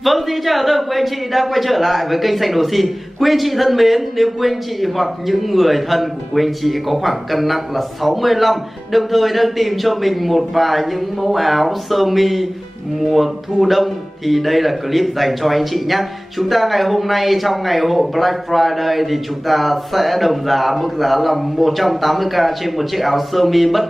Vâng, xin chào tất cả quý anh chị đã quay trở lại với kênh Xanh Đồ Xin. Quý anh chị thân mến, nếu quý anh chị hoặc những người thân của quý anh chị có khoảng cân nặng là 65 Đồng thời đang tìm cho mình một vài những mẫu áo sơ mi mùa thu đông thì đây là clip dành cho anh chị nhé. Chúng ta ngày hôm nay trong ngày hội Black Friday thì chúng ta sẽ đồng giá mức giá là 180k trên một chiếc áo sơ mi bất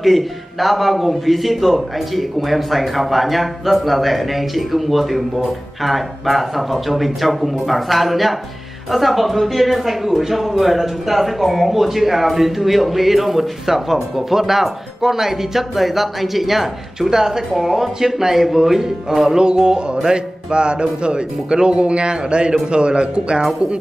kỳ. Đã bao gồm phí ship rồi. Anh chị cùng em sành khám phá nhá. Rất là rẻ nên anh chị cứ mua từ 1, 2, 3 sản phẩm cho mình trong cùng một bảng size luôn nhá ở sản phẩm đầu tiên em dành gửi cho mọi người là chúng ta sẽ có một chiếc áo đến thương hiệu Mỹ đó một sản phẩm của First Down con này thì chất dày dặn anh chị nhá. Chúng ta sẽ có chiếc này với uh, logo ở đây và đồng thời một cái logo ngang ở đây đồng thời là cúc áo cũng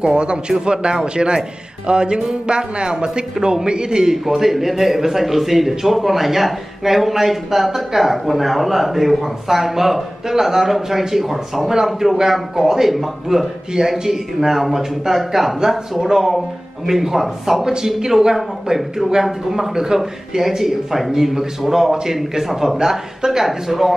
có dòng chữ First Down ở trên này. À, những bác nào mà thích đồ Mỹ thì có thể liên hệ với Sạch Oxy để chốt con này nhá. Ngày hôm nay chúng ta tất cả quần áo là đều khoảng size M tức là dao động cho anh chị khoảng 65 kg có thể mặc vừa thì anh chị nào mà chúng ta cảm giác số đo mình khoảng 69 kg hoặc 70 kg thì có mặc được không? Thì anh chị phải nhìn vào cái số đo trên cái sản phẩm đã. Tất cả cái số đo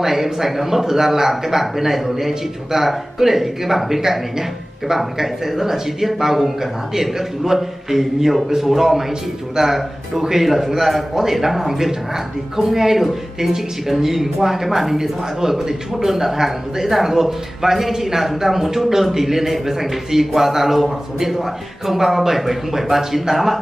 này em dành đã mất thời gian làm cái bảng bên này rồi, nên anh chị chúng ta cứ để những cái bảng bên cạnh này nhá cái bảng bên cạnh sẽ rất là chi tiết, bao gồm cả giá tiền các thứ luôn. Thì nhiều cái số đo mà anh chị chúng ta, đôi khi là chúng ta có thể đang làm việc chẳng hạn thì không nghe được. Thì anh chị chỉ cần nhìn qua cái màn hình điện thoại thôi, có thể chốt đơn đặt hàng dễ dàng thôi. Và những anh chị nào chúng ta muốn chốt đơn thì liên hệ với sành taxi qua zalo hoặc số điện thoại 0337707398 ạ.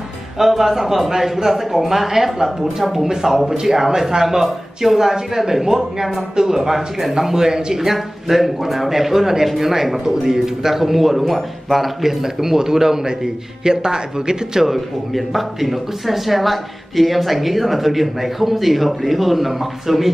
Ờ, và sản phẩm này chúng ta sẽ có mã S là 446 với chiếc áo này size M chiều dài chiếc này 71 ngang 54 ở vai chiếc này 50 anh chị nhá. Đây một con áo đẹp ớt là đẹp như thế này mà tội gì chúng ta không mua đúng không ạ? Và đặc biệt là cái mùa thu đông này thì hiện tại với cái thiết trời của miền Bắc thì nó cứ xe xe lạnh thì em sành nghĩ rằng là thời điểm này không gì hợp lý hơn là mặc sơ mi.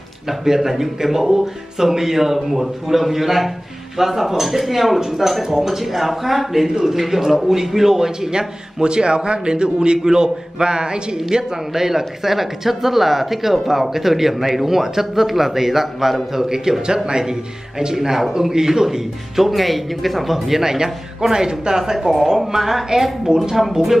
Đặc biệt là những cái mẫu sơ mi uh, mùa thu đông như thế này và sản phẩm tiếp theo là chúng ta sẽ có một chiếc áo khác đến từ thương hiệu là Uniqlo anh chị nhé. Một chiếc áo khác đến từ Uniqlo. Và anh chị biết rằng đây là, sẽ là cái chất rất là thích hợp vào cái thời điểm này đúng không ạ? Chất rất là dày dặn và đồng thời cái kiểu chất này thì anh chị nào ưng ý rồi thì chốt ngay những cái sản phẩm như thế này nhé. Con này chúng ta sẽ có mã S447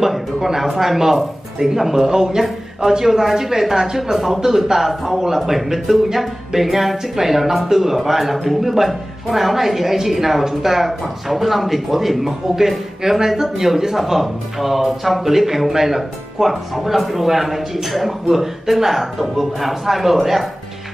với con áo size M, Tính là MO nhé ờ, chiều dài chiếc này tà trước là 64 tà sau là 74 nhá. Bề ngang chiếc này là 54 ở vai là 47 con áo này thì anh chị nào chúng ta khoảng 65 thì có thể mặc ok. Ngày hôm nay rất nhiều những sản phẩm uh, trong clip ngày hôm nay là khoảng 65 kg anh chị sẽ mặc vừa. Tức là tổng hợp áo size M đấy ạ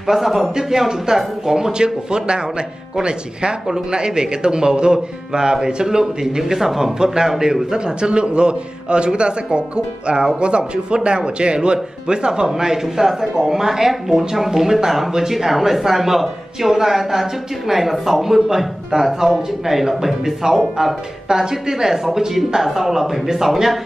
và sản phẩm tiếp theo chúng ta cũng có một chiếc của First Down này. Con này chỉ khác con lúc nãy về cái tông màu thôi. Và về chất lượng thì những cái sản phẩm First Down đều rất là chất lượng rồi. Ờ, Chúng ta sẽ có cúc áo có dòng chữ First Down ở trên này luôn. Với sản phẩm này chúng ta sẽ có mã S448 với chiếc áo này size M. Chiều dài tà trước chiếc này là 67 Tà sau chiếc này là 76 À tà trước chiếc này là 69 Tà sau là 76 nhá.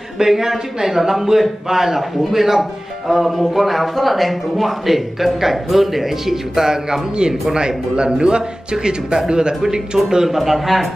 Bề ngang chiếc này là 50 Vai là 45 uh, ờ, một con áo rất là đẹp đúng không ạ? Để cận cảnh hơn để anh chị chúng ta ngắm nhìn con này một lần nữa trước khi chúng ta đưa ra quyết định chốt đơn và đặt hàng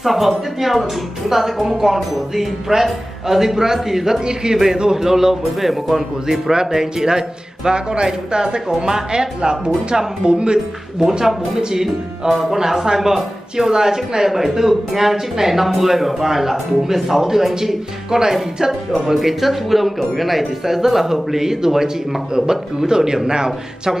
sản phẩm tiếp theo là chúng ta sẽ có một con của Zpress Ờ, uh, Zpress thì rất ít khi về thôi lâu lâu mới về một con của Zpress đây anh chị đây. Và con này chúng ta sẽ có mã S là 440 449 uh, con áo size M chiều dài chiếc này là 74 ngang chiếc này 50 và vai là 46 thưa anh chị. Con này thì chất ờ, với cái chất thu đông kiểu như này thì sẽ rất là hợp lý dù anh chị mặc ở bất cứ thời điểm nào trong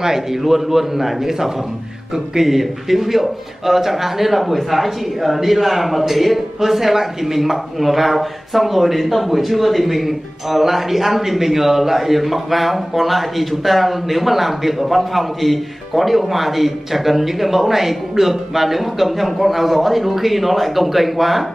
ngày thì luôn luôn là những sản phẩm cực kỳ hữu hiệu. Ờ, chẳng hạn như là buổi sáng anh chị uh, đi làm mà thấy hơi xe lạnh thì mình mặc vào xong rồi đến tầm buổi trưa thì mình uh, lại đi ăn thì mình uh, lại mặc vào. Còn lại thì chúng ta nếu mà làm việc ở văn phòng thì có điều hòa thì chẳng cần những cái mẫu này cũng được. Và nếu mà cầm theo một con áo gió thì đôi khi nó lại cồng kềnh quá.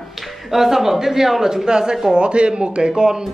Uh, sản phẩm tiếp theo là chúng ta sẽ có thêm một cái con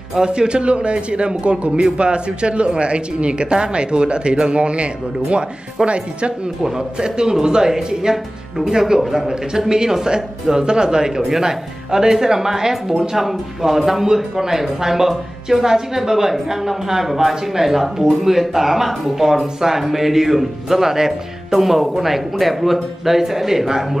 uh, siêu chất lượng đây anh chị đây một con của Milva siêu chất lượng này. Anh chị nhìn cái tác này thôi đã thấy là ngon nghẹ rồi đúng không ạ? Con này thì chất của nó sẽ tương đối dày anh chị nhé đúng theo kiểu rằng là cái chất Mỹ nó sẽ ờ, rất là dày kiểu như này. Ở đây sẽ là ma S 450 ờ, con này là size M. Chiều dài chiếc này 37 ngang 52 và vai chiếc này là 48 ạ. Một con size medium rất là đẹp tông màu con này cũng đẹp luôn. Đây sẽ để lại một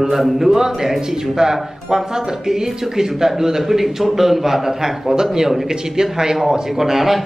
lần nữa để anh chị chúng ta quan sát thật kỹ trước khi chúng ta đưa ra quyết định chốt đơn và đặt hàng. Có rất nhiều những cái chi tiết hay ho trên con áo này.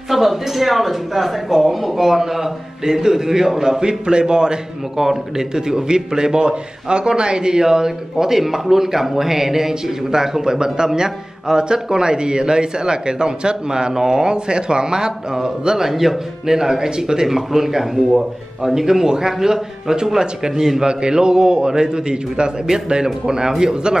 Sản phẩm tiếp theo là chúng ta sẽ có một con ờ, đến từ thương hiệu là VIP Playboy đây một con đến từ thương hiệu VIP Playboy. À, con này thì uh, có thể mặc luôn cả mùa hè nên anh chị chúng ta không phải bận tâm nhé à, ờ, chất con này thì đây sẽ là cái dòng chất mà nó sẽ thoáng mát uh, rất là nhiều nên là anh chị có thể mặc luôn cả mùa uh, những cái mùa khác nữa. Nói chung là chỉ cần nhìn vào cái logo ở đây thôi thì chúng ta sẽ biết đây là một con áo hiệu rất là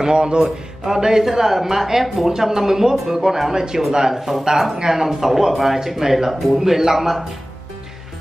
ngon rồi à, đây sẽ là mã S451 với con áo này chiều dài là 68 ngang 56 ở vai chiếc này là 45 ạ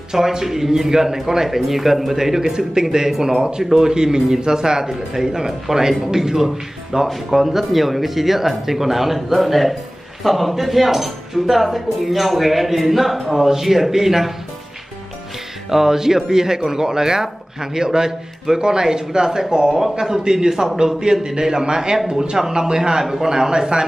cho anh chị nhìn gần này con này phải nhìn gần mới thấy được cái sự tinh tế của nó. Chứ đôi khi mình nhìn xa xa thì lại thấy rằng là con này nó bình thường. Đó có rất nhiều những cái chi tiết ẩn trên con áo này rất là đẹp. Sản phẩm tiếp theo chúng ta sẽ cùng nhau ghé đến ờ, uh, GFP này uh, ờ, GFP hay còn gọi là Gap hàng hiệu đây. Với con này chúng ta sẽ có các thông tin như sau. Đầu tiên thì đây là mã S452 với con áo này size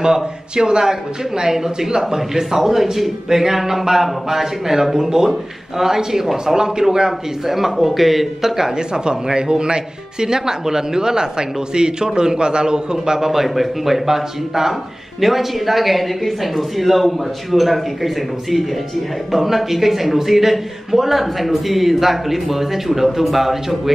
M chiều dài của chiếc này nó chính là 76 thôi anh chị. Bề ngang 53 và ba chiếc này là 44 à, anh chị khoảng 65 kg thì sẽ mặc ok tất cả những sản phẩm ngày hôm nay. Xin nhắc lại một lần nữa là sành đồ si chốt đơn qua Zalo 0337 707 398 nếu anh chị đã ghé đến kênh sành đồ si lâu mà chưa đăng ký kênh sành đồ si thì anh chị hãy bấm đăng ký kênh sành đồ si đây mỗi lần sành đồ si ra clip mới sẽ chủ động thông báo đến cho quý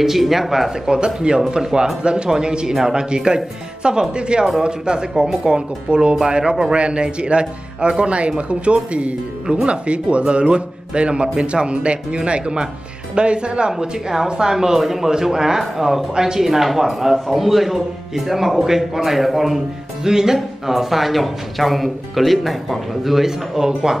anh chị nhé và sẽ có rất nhiều phần quà hấp dẫn cho những anh chị nào đăng ký kênh. Sản phẩm tiếp theo đó chúng ta sẽ có một con của Polo by Rubber Brand đây anh chị đây. À, con này mà không chốt thì đúng là phí của giờ luôn. Đây là mặt bên trong đẹp như này cơ mà. Đây sẽ là một chiếc áo size M nhưng M châu Á. Uh, anh chị nào khoảng ờ, uh, 60 thôi thì sẽ mặc ok. Con này là con duy nhất uh, size nhỏ trong clip này khoảng dưới uh, khoảng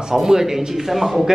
60 thì anh chị sẽ mặc ok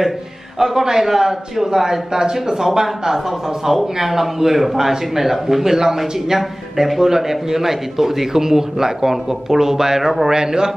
à, con này là chiều dài tà trước là 63 tà sau 66 ngang 50 và phải chiếc này là 45 anh chị nhá. Đẹp ơi là đẹp như thế này thì tội gì không mua lại còn của Polo by Rubber nữa.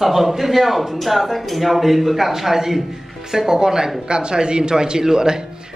Sản phẩm tiếp theo chúng ta sẽ cùng nhau đến với cạn size jean. Sẽ có con này của cạn size jean cho anh chị lựa đây.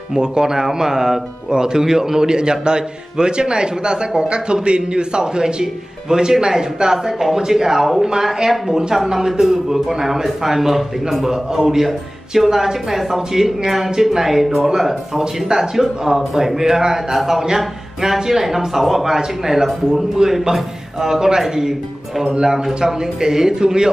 Một con áo mà ở thương hiệu nội địa Nhật đây. Với chiếc này chúng ta sẽ có các thông tin như sau thưa anh chị. Với chiếc này chúng ta sẽ có một chiếc áo mã S454 với con áo này size M tính là M Âu địa chiều dài chiếc này 69 ngang chiếc này đó là 69 tạ trước ờ, ở 72 tạ sau nhá. Ngang chiếc này 56 và chiếc này là 47 à, ờ, con này thì uh, là một trong những cái thương hiệu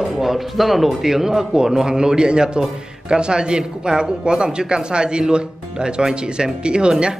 uh, rất là nổi tiếng của hàng nội địa Nhật rồi. Kansai Jean cúc áo cũng có dòng chữ Kansai Jean luôn. Đây cho anh chị xem kỹ hơn nhé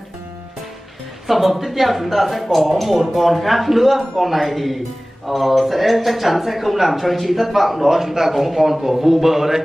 sản phẩm tiếp theo chúng ta sẽ có một con khác nữa. Con này thì uh, sẽ chắc chắn sẽ không làm cho anh chị thất vọng. Đó chúng ta có một con của Vuber đây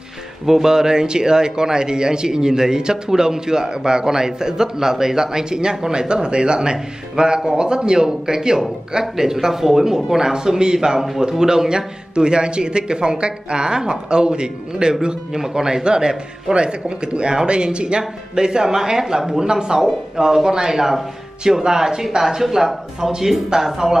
vô bờ đây anh chị ơi con này thì anh chị nhìn thấy chất thu đông chưa ạ? Và con này sẽ rất là dày dặn anh chị nhé con này rất là dày dặn này. Và có rất nhiều cái kiểu cách để chúng ta phối một con áo sơ mi vào mùa thu đông nhé tùy theo anh chị thích cái phong cách á hoặc âu thì cũng đều được nhưng mà con này rất là đẹp. Con này sẽ có một cái túi áo đây anh chị nhé đây sẽ là mã S là 456 ờ, con này là chiều dài chiếc tà trước là 69 tà sau là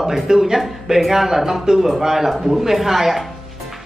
74 nhé bề ngang là 54 và vai là 42 ạ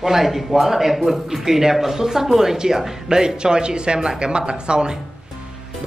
con này thì quá là đẹp luôn, cực kỳ đẹp và xuất sắc luôn anh chị ạ. Đây, cho anh chị xem lại cái mặt đằng sau này.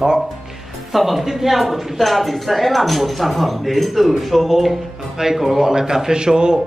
Đó. Sản phẩm tiếp theo của chúng ta thì sẽ là một sản phẩm đến từ Soho, hay còn gọi là cà phê Soho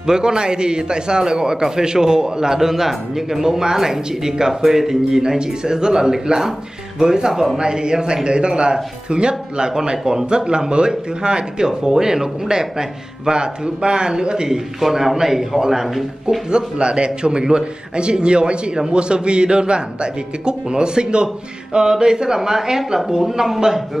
với con này thì tại sao lại gọi cà phê Soho là đơn giản? Những cái mẫu mã này anh chị đi cà phê thì nhìn anh chị sẽ rất là lịch lãm. Với sản phẩm này thì em dành thấy rằng là thứ nhất là con này còn rất là mới. Thứ hai cái kiểu phối này nó cũng đẹp này. Và thứ ba nữa thì con áo này họ làm những cúc rất là đẹp cho mình luôn. Anh chị nhiều anh chị là mua sơ vi đơn giản tại vì cái cúc của nó xinh thôi. Ờ, đây sẽ là mã S là 457 với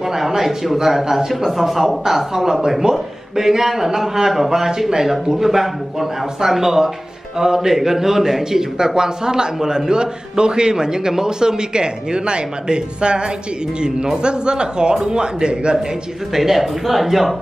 con áo này chiều dài tà trước là 66 tà sau là 71 bề ngang là 52 và vai chiếc này là 43 một con áo size M Ờ, để gần hơn để anh chị chúng ta quan sát lại một lần nữa. Đôi khi mà những cái mẫu sơ mi kẻ như thế này mà để xa anh chị nhìn nó rất rất là khó đúng không ạ? Để gần thì anh chị sẽ thấy đẹp hơn rất là nhiều.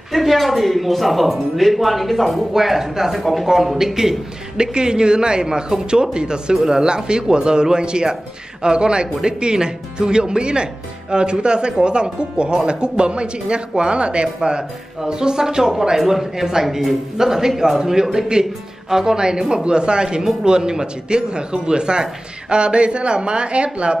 Tiếp theo thì một sản phẩm liên quan đến cái dòng bookwear là chúng ta sẽ có một con của Dicky Dicky như thế này mà không chốt thì thật sự là lãng phí của giờ luôn anh chị ạ. À, Con này của Dicky này, thương hiệu Mỹ này. À, Chúng ta sẽ có dòng cúc của họ là cúc bấm anh chị nhé Quá là đẹp và uh, xuất sắc cho con này luôn. Em dành thì rất là thích uh, thương hiệu Dicky. À, con này nếu mà vừa size thì múc luôn nhưng mà chỉ tiếc là không vừa size. À, đây sẽ là mã S là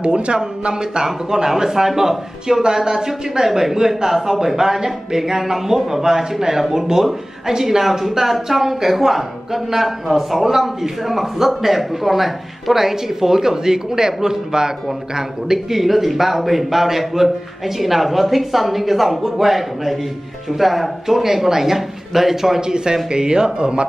458 với con áo là size M. Chiều dài ta trước chiếc này 70 tà sau 73 nhé bề ngang 51 và vai chiếc này là 44 anh chị nào chúng ta trong cái khoảng cân nặng ờ, ở 65 thì sẽ mặc rất đẹp với con này. Con này anh chị phối kiểu gì cũng đẹp luôn. Và còn hàng của Dicky nữa thì bao bền, bao đẹp luôn. Anh chị nào chúng ta thích săn những cái dòng woodwear kiểu này thì chúng ta chốt ngay con này nhé đây, cho anh chị xem cái ờ, ở mặt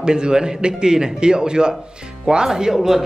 bên dưới này Dicky này, hiệu chưa quá là hiệu luôn.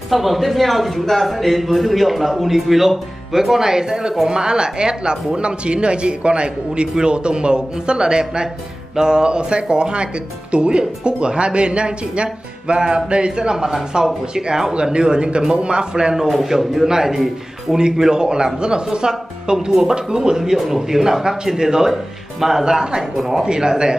Sản phẩm tiếp theo thì chúng ta sẽ đến với thương hiệu là Uniqlo. Với con này sẽ là có mã là S là 459 nữa anh chị. Con này của Uniqlo tông màu cũng rất là đẹp này đó, sẽ có hai cái túi cúc ở hai bên nha anh chị nhé và đây sẽ là mặt đằng sau của chiếc áo gần như là những cái mẫu mã flannel kiểu như thế này thì Uniqlo họ làm rất là xuất sắc. Không thua bất cứ một thương hiệu nổi tiếng nào khác trên thế giới. Mà giá thành của nó thì lại rẻ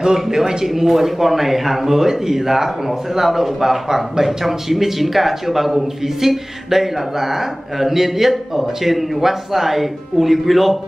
hơn. Nếu anh chị mua những con này hàng mới thì giá của nó sẽ dao động vào khoảng 799k chưa bao gồm phí ship. Đây là giá uh, niêm yết ở trên website Uniqlo.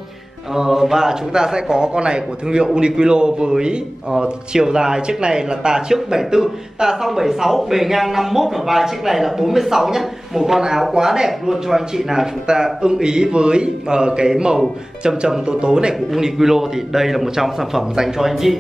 Ờ, và chúng ta sẽ có con này của thương hiệu Uniqlo với uh, chiều dài chiếc này là tà trước 74 tà sau 76 bề ngang 51 và vai chiếc này là 46 nhé một con áo quá đẹp luôn cho anh chị nào chúng ta ưng ý với uh, cái màu trầm trầm tối tối này của Uniqlo thì đây là một trong sản phẩm dành cho anh chị.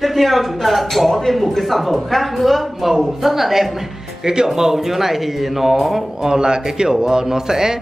Tiếp theo chúng ta có thêm một cái sản phẩm khác nữa màu rất là đẹp này. Cái kiểu màu như thế này thì nó uh, là cái kiểu uh, nó sẽ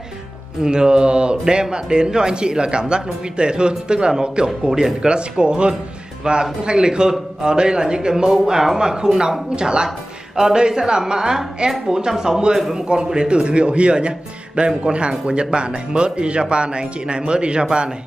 Ờ, đem đến cho anh chị là cảm giác nó vintage hơn tức là nó kiểu cổ điển classical hơn và cũng thanh lịch hơn. Ở đây là những cái mẫu áo mà không nóng cũng chả lạnh. Ở đây sẽ là mã S460 với một con đến từ thương hiệu Hia nhé đây một con hàng của Nhật Bản này Made in Japan này anh chị này Made in Japan này.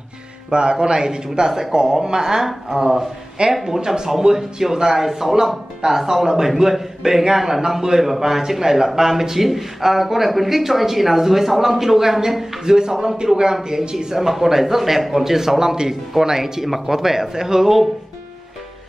Và con này thì chúng ta sẽ có mã uh, F460 chiều dài 65 tà sau là 70 bề ngang là 50 và và chiếc này là 39 à, con này khuyến khích cho anh chị là dưới 65 kg nhé. Dưới 65 kg thì anh chị sẽ mặc con này rất đẹp còn trên 65 thì con này anh chị mặc có vẻ sẽ hơi ôm.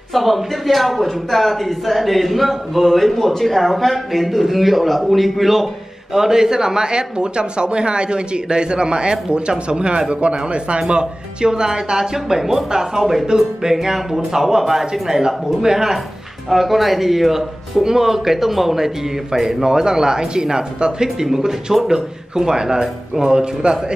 Sản phẩm tiếp theo của chúng ta thì sẽ đến với một chiếc áo khác đến từ thương hiệu là Uniqlo ở ờ, đây sẽ là mã S462 thưa anh chị. Đây sẽ là mã S462 với con áo này size M. Chiều dài ta trước 71, ta sau 74 Bề ngang 46 à, và vai chiếc này là 42 à, ờ, Con này thì ờ, cũng ờ, cái tông màu này thì phải nói rằng là anh chị nào chúng ta thích thì mới có thể chốt được. Không phải là uh, chúng ta sẽ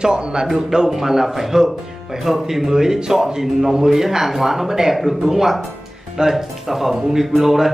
chọn là được đâu mà là phải hợp. Phải hợp thì mới chọn thì nó mới hàng hóa nó mới đẹp được đúng không ạ? Đây sản phẩm Uniqlo đây.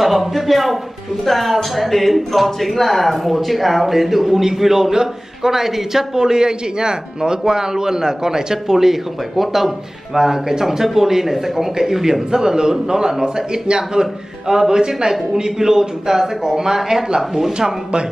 Sản phẩm tiếp theo chúng ta sẽ đến đó chính là một chiếc áo đến từ Uniqlo nữa. Con này thì chất poly anh chị nha. Nói qua luôn là con này chất poly không phải cốt tông. Và cái trong chất poly này sẽ có một cái ưu điểm rất là lớn đó là nó sẽ ít nhăn hơn. À, với chiếc này của Uniqlo chúng ta sẽ có ma S là 407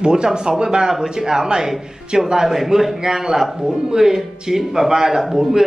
463 ờ, với chiếc áo này chiều dài 70 ngang là 49 và vai là 40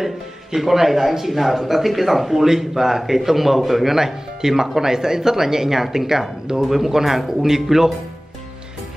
thì con này là anh chị nào chúng ta thích cái dòng poly và cái tông màu kiểu như này, thì mặc con này sẽ rất là nhẹ nhàng tình cảm đối với một con hàng của Uniqlo.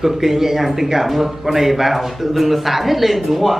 Cực kỳ nhẹ nhàng tình cảm luôn. Con này vào tự dưng nó sáng hết lên, đúng không ạ?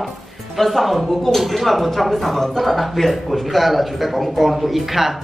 Và sản phẩm cuối cùng cũng là một trong cái sản phẩm rất là đặc biệt của chúng ta là chúng ta có một con của Ika.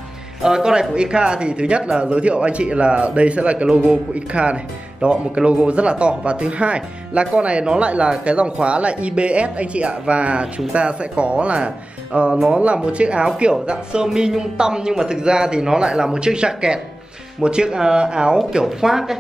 Ờ, à, con này của Ika thì thứ nhất là giới thiệu anh chị là đây sẽ là cái logo của Ika này. Đó một cái logo rất là to. Và thứ hai là con này nó lại là cái dòng khóa là IBS anh chị ạ. Và chúng ta sẽ có là uh, nó là một chiếc áo kiểu dạng sơ mi nhung tăm nhưng mà thực ra thì nó lại là một chiếc jacket một chiếc uh, áo kiểu khoác ấy.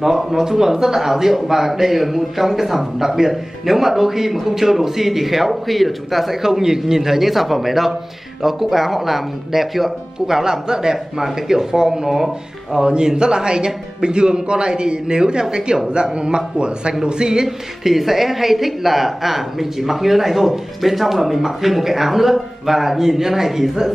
Đó nói chung là rất là ảo diệu và đây là một trong cái sản phẩm đặc biệt. Nếu mà đôi khi mà không chơi đồ si thì khéo khi là chúng ta sẽ không nhìn nhìn thấy những sản phẩm này đâu đó cúc áo họ làm đẹp chưa ạ, cúc áo làm rất là đẹp mà cái kiểu form nó uh, nhìn rất là hay nhé bình thường con này thì nếu theo cái kiểu dạng mặc của sành đồ si ấy thì sẽ hay thích là à mình chỉ mặc như thế này thôi. Bên trong là mình mặc thêm một cái áo nữa. Và nhìn như thế này thì rất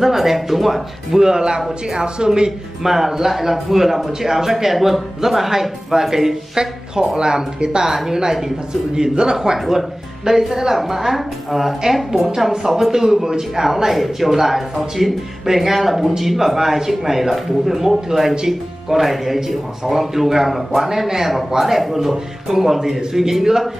rất là đẹp đúng không ạ? Vừa là một chiếc áo sơ mi mà lại là vừa là một chiếc áo jacket luôn. Rất là hay. Và cái cách họ làm cái tà như thế này thì thật sự nhìn rất là khỏe luôn đây sẽ là mã à, uh, S464 với chiếc áo này chiều dài là 69 bề ngang là 49 và vai chiếc này là 41 thưa anh chị. Con này thì anh chị khoảng 65 kg là quá nét nè và quá đẹp luôn rồi không còn gì để suy nghĩ nữa.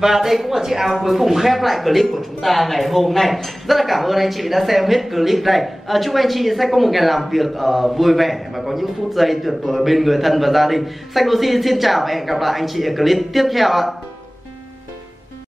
Và đây cũng là chiếc áo cuối cùng khép lại clip của chúng ta ngày hôm nay. Rất là cảm ơn anh chị đã xem hết clip này. À, chúc anh chị sẽ có một ngày làm việc uh, vui vẻ và có những phút giây tuyệt vời bên người thân và gia đình. Sách Lucy Xin chào và hẹn gặp lại anh chị ở clip tiếp theo ạ.